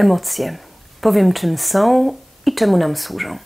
Emocje. Powiem, czym są i czemu nam służą.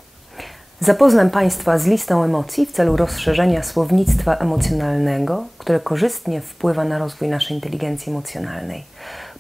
Zapoznam Państwa z listą emocji w celu rozszerzenia słownictwa emocjonalnego, które korzystnie wpływa na rozwój naszej inteligencji emocjonalnej.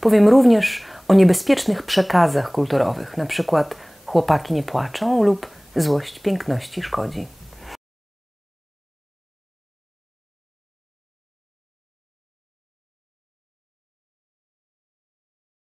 Powiem również o niebezpiecznych przekazach kulturowych, na przykład chłopaki nie płaczą lub złość piękności szkodzi.